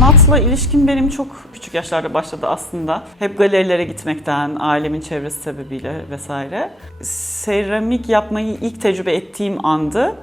Sanatla ilişkim benim çok küçük yaşlarda başladı aslında. Hep galerilere gitmekten, ailemin çevresi sebebiyle vesaire. Seramik yapmayı ilk tecrübe ettiğim andı.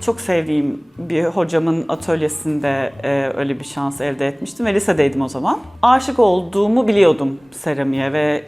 Çok sevdiğim bir hocamın atölyesinde e, öyle bir şans elde etmiştim ve lisedeydim o zaman. Aşık olduğumu biliyordum seramiğe ve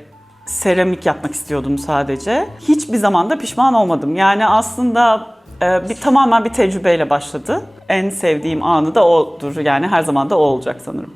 seramik yapmak istiyordum sadece. Hiçbir zaman da pişman olmadım. Yani aslında e, bir tamamen bir tecrübeyle başladı. En sevdiğim anı da odur. Yani her zaman da o olacak sanırım.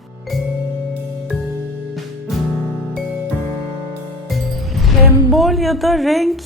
Sembol ya da renk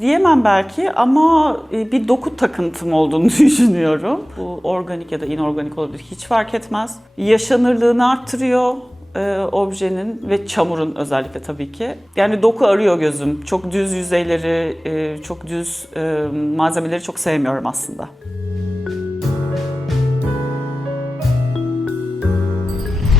diyemem belki ama e, bir doku takıntım olduğunu düşünüyorum. Bu organik ya da inorganik olabilir hiç fark etmez. Yaşanırlığını arttırıyor e, objenin ve çamurun özellikle tabii ki. Yani doku arıyor gözüm. Çok düz yüzeyleri, e, çok düz e, malzemeleri çok sevmiyorum aslında.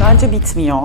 Bence bitmiyor.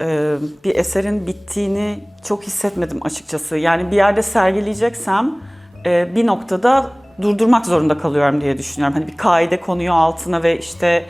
Ee, bir eserin bittiğini çok hissetmedim açıkçası. Yani bir yerde sergileyeceksem e, bir noktada durdurmak zorunda kalıyorum diye düşünüyorum. Hani bir kaide konuyor altına ve işte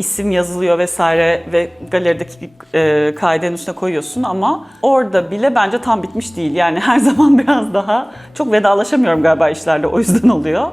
isim yazılıyor vesaire ve galerideki e, kaidenin üstüne koyuyorsun ama orada bile bence tam bitmiş değil. Yani her zaman biraz daha çok vedalaşamıyorum galiba işlerle o yüzden oluyor.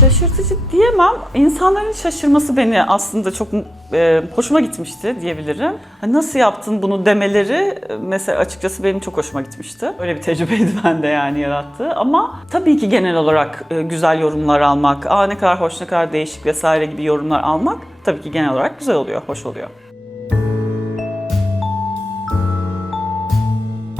Şaşırtıcı diyemem. İnsanların şaşırması beni aslında çok e, hoşuma gitmişti diyebilirim. Hani nasıl yaptın bunu demeleri e, mesela açıkçası benim çok hoşuma gitmişti. Öyle bir tecrübeydi bende yani yarattığı. Ama tabii ki genel olarak e, güzel yorumlar almak, aa ne kadar hoş, ne kadar değişik vesaire gibi yorumlar almak tabii ki genel olarak güzel oluyor, hoş oluyor.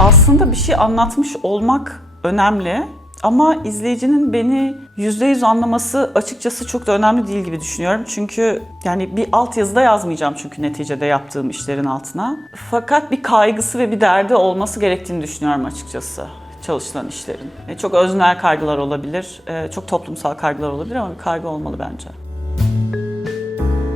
Aslında bir şey anlatmış olmak önemli. Ama izleyicinin beni %100 anlaması açıkçası çok da önemli değil gibi düşünüyorum. Çünkü yani bir alt yazıda yazmayacağım çünkü neticede yaptığım işlerin altına. Fakat bir kaygısı ve bir derdi olması gerektiğini düşünüyorum açıkçası çalışılan işlerin. E, Çok öznel kaygılar olabilir, e, çok toplumsal kaygılar olabilir ama bir kaygı olmalı bence.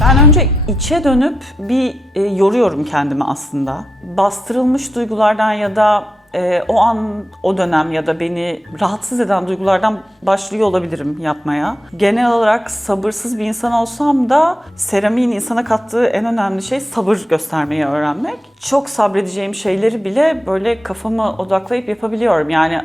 Ben önce içe dönüp bir e, yoruyorum kendimi aslında. Bastırılmış duygulardan ya da e, o an, o dönem ya da beni rahatsız eden duygulardan başlıyor olabilirim yapmaya. Genel olarak sabırsız bir insan olsam da seramiğin insana kattığı en önemli şey sabır göstermeyi öğrenmek. Çok sabredeceğim şeyleri bile böyle kafamı odaklayıp yapabiliyorum. Yani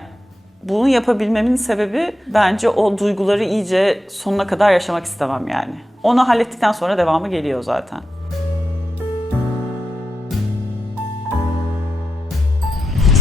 bunu yapabilmemin sebebi bence o duyguları iyice sonuna kadar yaşamak istemem yani. Onu hallettikten sonra devamı geliyor zaten.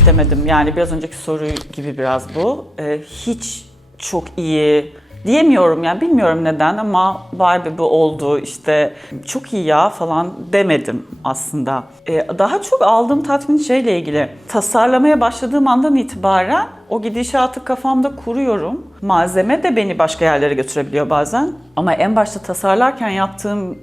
Hiç demedim yani biraz önceki soru gibi biraz bu. Ee, hiç çok iyi diyemiyorum yani bilmiyorum neden ama vay be bu oldu işte çok iyi ya falan demedim aslında. Ee, daha çok aldığım tatmin şeyle ilgili tasarlamaya başladığım andan itibaren o gidişatı kafamda kuruyorum. Malzeme de beni başka yerlere götürebiliyor bazen. Ama en başta tasarlarken yaptığım,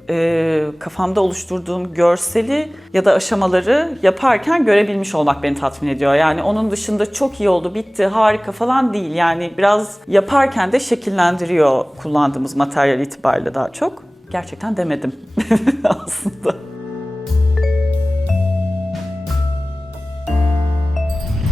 e, kafamda oluşturduğum görseli ya da aşamaları yaparken görebilmiş olmak beni tatmin ediyor. Yani onun dışında çok iyi oldu, bitti, harika falan değil. Yani biraz yaparken de şekillendiriyor kullandığımız materyal itibariyle daha çok. Gerçekten demedim aslında.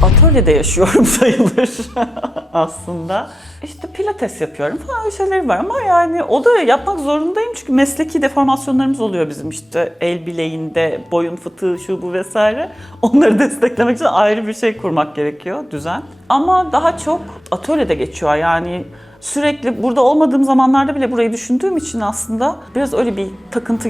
Atölyede yaşıyorum sayılır aslında. İşte pilates yapıyorum falan öyle şeyler var ama yani o da yapmak zorundayım çünkü mesleki deformasyonlarımız oluyor bizim işte el bileğinde, boyun fıtığı, şu bu vesaire. Onları desteklemek için ayrı bir şey kurmak gerekiyor, düzen. Ama daha çok atölyede geçiyor yani sürekli burada olmadığım zamanlarda bile burayı düşündüğüm için aslında biraz öyle bir takıntı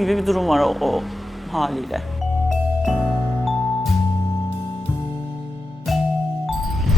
gibi bir durum var o, o haliyle.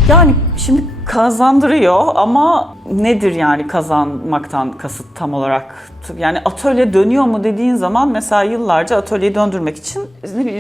Yani şimdi kazandırıyor ama nedir yani kazanmaktan kasıt tam olarak? Yani atölye dönüyor mu dediğin zaman mesela yıllarca atölyeyi döndürmek için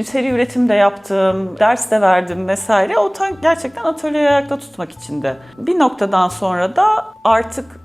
seri üretim de yaptım, ders de verdim vesaire. O gerçekten atölyeyi ayakta tutmak için de. Bir noktadan sonra da artık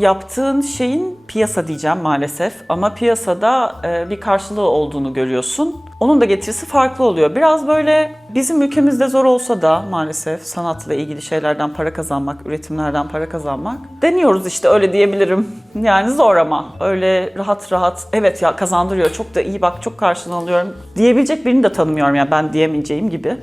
yaptığın şeyin piyasa diyeceğim maalesef ama piyasada e, bir karşılığı olduğunu görüyorsun. Onun da getirisi farklı oluyor. Biraz böyle bizim ülkemizde zor olsa da maalesef sanatla ilgili şeylerden para kazanmak, üretimlerden para kazanmak. Deniyoruz işte öyle diyebilirim. Yani zor ama öyle rahat rahat evet ya kazandırıyor çok da iyi bak çok karşılığını alıyorum diyebilecek birini de tanımıyorum yani ben diyemeyeceğim gibi.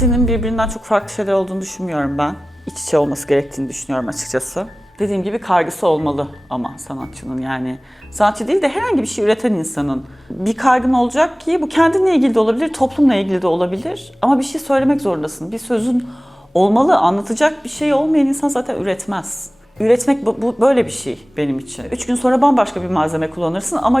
İkisinin birbirinden çok farklı şeyler olduğunu düşünmüyorum ben. İç içe olması gerektiğini düşünüyorum açıkçası. Dediğim gibi kaygısı olmalı ama sanatçının yani. Sanatçı değil de herhangi bir şey üreten insanın. Bir kaygın olacak ki bu kendinle ilgili de olabilir, toplumla ilgili de olabilir. Ama bir şey söylemek zorundasın. Bir sözün olmalı, anlatacak bir şey olmayan insan zaten üretmez. Üretmek bu, bu böyle bir şey benim için. Üç gün sonra bambaşka bir malzeme kullanırsın ama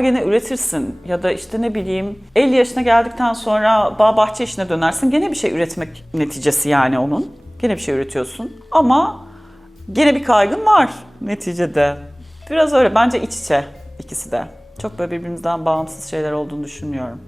gene üretirsin. Ya da işte ne bileyim 50 yaşına geldikten sonra bağ bahçe işine dönersin. Gene bir şey üretmek neticesi yani onun. Gene bir şey üretiyorsun. Ama gene bir kaygın var neticede. Biraz öyle. Bence iç içe ikisi de. Çok böyle birbirimizden bağımsız şeyler olduğunu düşünmüyorum.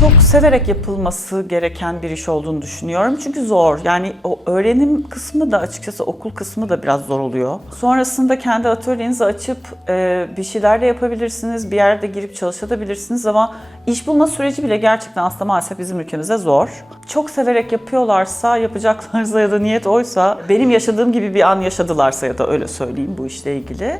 Çok severek yapılması gereken bir iş olduğunu düşünüyorum. Çünkü zor. Yani o öğrenim kısmı da açıkçası okul kısmı da biraz zor oluyor. Sonrasında kendi atölyenizi açıp e, bir şeyler de yapabilirsiniz. Bir yerde girip çalışabilirsiniz ama iş bulma süreci bile gerçekten aslında maalesef bizim ülkemizde zor. Çok severek yapıyorlarsa, yapacaklarsa ya da niyet oysa, benim yaşadığım gibi bir an yaşadılarsa ya da öyle söyleyeyim bu işle ilgili.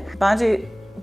Bence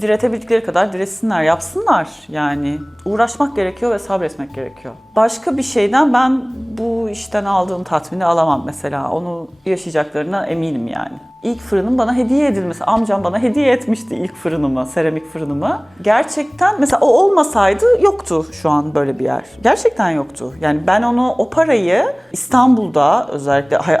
diretebildikleri kadar diretsinler, yapsınlar yani. Uğraşmak gerekiyor ve sabretmek gerekiyor. Başka bir şeyden ben bu işten aldığım tatmini alamam mesela. Onu yaşayacaklarına eminim yani. İlk fırının bana hediye edilmesi. Amcam bana hediye etmişti ilk fırınımı, seramik fırınımı. Gerçekten mesela o olmasaydı yoktu şu an böyle bir yer. Gerçekten yoktu. Yani ben onu o parayı İstanbul'da özellikle hay-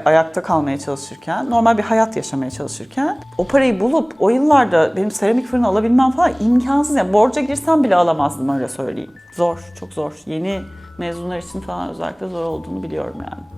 ayakta kalmaya çalışırken, normal bir hayat yaşamaya çalışırken o parayı bulup o yıllarda benim seramik fırını alabilmem falan imkansız. Yani borca girsem bile alamazdım öyle söyleyeyim. Zor, çok zor. Yeni mezunlar için falan özellikle zor olduğunu biliyorum yani.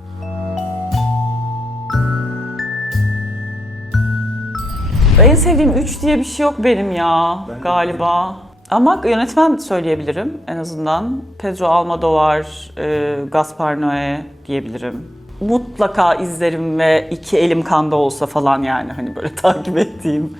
En sevdiğim üç diye bir şey yok benim ya galiba. Ama yönetmen söyleyebilirim en azından. Pedro Almodovar, e, Gaspar Noé diyebilirim. Mutlaka izlerim ve iki elim kanda olsa falan yani hani böyle takip ettiğim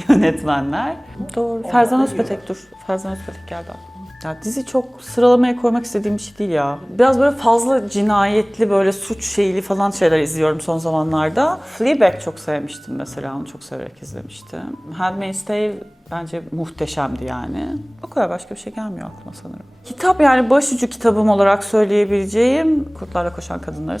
yönetmenler. Doğru. Ferzan Özpetek dur. Ferzan Özpetek geldi aklıma. Ya dizi çok sıralamaya koymak istediğim bir şey değil ya. Biraz böyle fazla cinayetli böyle suç şeyli falan şeyler izliyorum son zamanlarda. Fleabag çok sevmiştim mesela. Onu çok severek izlemiştim. Handmaid's Tale bence muhteşemdi yani. O kadar başka bir şey gelmiyor aklıma sanırım. Kitap yani başucu kitabım olarak söyleyebileceğim Kurtlarla Koşan Kadınları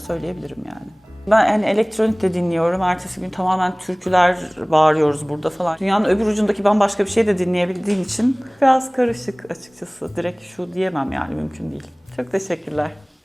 söyleyebilirim yani. Ben yani elektronik de dinliyorum. Ertesi gün tamamen türküler bağırıyoruz burada falan. Dünyanın öbür ucundaki bambaşka bir şey de dinleyebildiğim için biraz karışık açıkçası. Direkt şu diyemem yani mümkün değil. Çok teşekkürler.